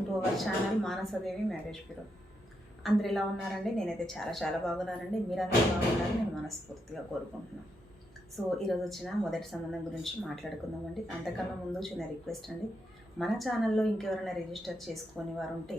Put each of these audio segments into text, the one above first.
Welcome to our channel Manasadevi marriage bureau. అందరు ఎలా ఉన్నారండి? నేనైతే చాలా చాలా బాగున్నానండి. మీరందరూ బాగున్నారని నేను మనస్ఫూర్తిగా కోరుకుంటున్నాను. సో ఈరోజు వచ్చిన మొదటి సంబంధం గురించి మాట్లాడుకుందామండి. అంతకన్నా ముందు చిన్న రిక్వెస్ట్ అండి. మన ఛానల్లో ఇంకెవరైనా రిజిస్టర్ చేసుకొని వారు ఉంటే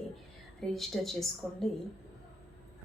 రిజిస్టర్ చేసుకోండి.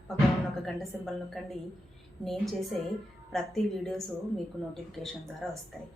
పక్కన ఉన్న ఒక గంట సింబల్ నొక్కండి. నేను చేసే ప్రతి వీడియోస్ మీకు నోటిఫికేషన్ ద్వారా వస్తాయి.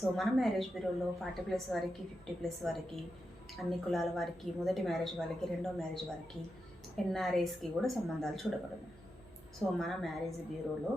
సో మన మ్యారేజ్ బ్యూరోలో ఫార్టీ ప్లస్ వారికి ఫిఫ్టీ ప్లస్ వారికి అన్ని కులాల వారికి మొదటి మ్యారేజ్ వాళ్ళకి రెండో మ్యారేజ్ వారికి ఎన్ఆర్ఐస్కి కూడా సంబంధాలు చూడబడము సో మన మ్యారేజ్ బ్యూరోలో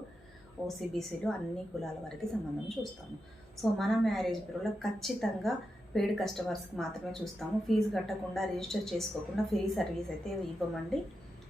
ఓసీబీసీలో అన్ని కులాల వారికి సంబంధం చూస్తాము. సో మన మ్యారేజ్ బ్యూరోలో ఖచ్చితంగా పెయిడ్ కస్టమర్స్కి మాత్రమే చూస్తాము. ఫీజు కట్టకుండా రిజిస్టర్ చేసుకోకుండా ఫ్రీ సర్వీస్ అయితే ఇవ్వమండి.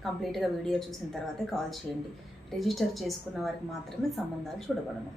కంప్లీట్గా వీడియో చూసిన తర్వాతే కాల్ చేయండి. రిజిస్టర్ చేసుకున్న వారికి మాత్రమే సంబంధాలు చూడబడను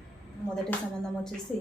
మొదటి సంబంధం వచ్చేసి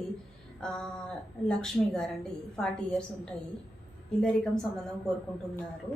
లక్ష్మి గారండి. ఫార్టీ ఇయర్స్ ఉంటాయి. ఇల్లరికం సంబంధం కోరుకుంటున్నారు.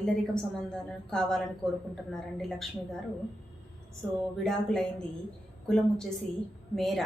ఇల్లరికం సంబంధాలు కావాలని కోరుకుంటున్నారండి లక్ష్మి గారు. సో విడాకులైంది కులం వచ్చేసి మేర.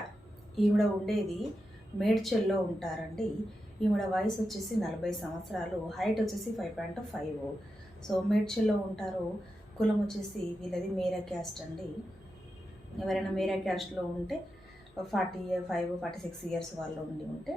ఈవిడ ఉండేది మేడ్చల్లో ఉంటారండి. ఈవిడ వయసు వచ్చేసి నలభై సంవత్సరాలు హైట్ వచ్చేసి ఫైవ్ పాయింట్ ఫైవ్. సో మేడ్చల్లో ఉంటారు. కులం వచ్చేసి వీళ్ళది మేరా క్యాస్ట్ అండి. ఎవరైనా మేరా క్యాస్ట్లో ఉంటే forty five forty six years వాళ్ళు ఉండి ఉంటే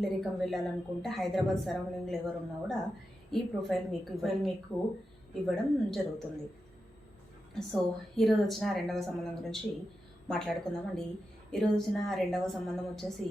లిరికం వెళ్ళాలనుకుంటే హైదరాబాద్ సరౌండింగ్లో ఎవరు ఉన్నా కూడా ఈ ప్రొఫైల్ మీకు ఇవ్వడం మీకు ఇవ్వడం జరుగుతుంది. సో ఈరోజు వచ్చిన రెండవ సంబంధం గురించి మాట్లాడుకుందామండి. ఈరోజు వచ్చిన రెండవ సంబంధం వచ్చేసి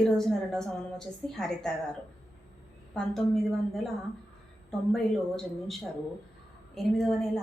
ఈరోజు వచ్చిన రెండవ సంబంధం వచ్చేసి హరిత గారు. పంతొమ్మిది వందల తొంభైలో జన్మించారు. ఎనిమిదవ నెల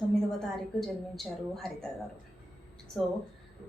తొమ్మిదవ తారీఖు జన్మించారు హరిత గారు. సో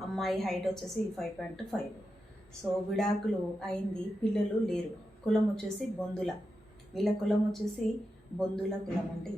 అమ్మాయి హైట్ వచ్చేసి ఫైవ్ పాయింట్ ఫైవ్. సో విడాకులు అయింది పిల్లలు లేరు. కులం వచ్చేసి బొందుల వీళ్ళ కులం వచ్చేసి బొందుల కులం అండి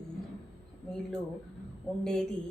వీళ్ళు ఉండేది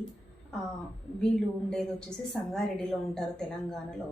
వీళ్ళు ఉండేది వచ్చేసి సంగారెడ్డిలో ఉంటారు తెలంగాణలో.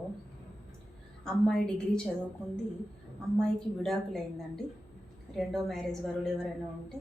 అమ్మాయి డిగ్రీ చదువుకుంది అమ్మాయికి విడాకులు అయిందండి రెండో మ్యారేజ్ వరులు ఎవరైనా ఉంటే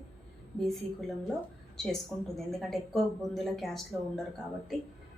బీసీ కులంలో చేసుకుంటుంది. ఎందుకంటే ఎక్కువ బొందుల క్యాస్ట్లో ఉండరు కాబట్టి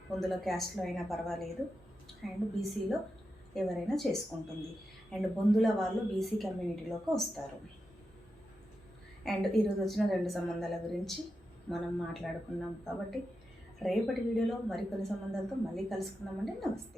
బొందుల క్యాస్ట్లో అయినా పర్వాలేదు. అండ్ బీసీలో ఎవరైనా చేసుకుంటుంది. అండ్ బొందుల వాళ్ళు బీసీ కమ్యూనిటీలోకి వస్తారు. అండ్ ఈరోజు వచ్చిన రెండు సంబంధాల గురించి మనం మాట్లాడుకున్నాం కాబట్టి రేపటి వీడియోలో మరికొన్ని సంబంధాలతో మళ్ళీ కలుసుకుందామండి. నమస్తే.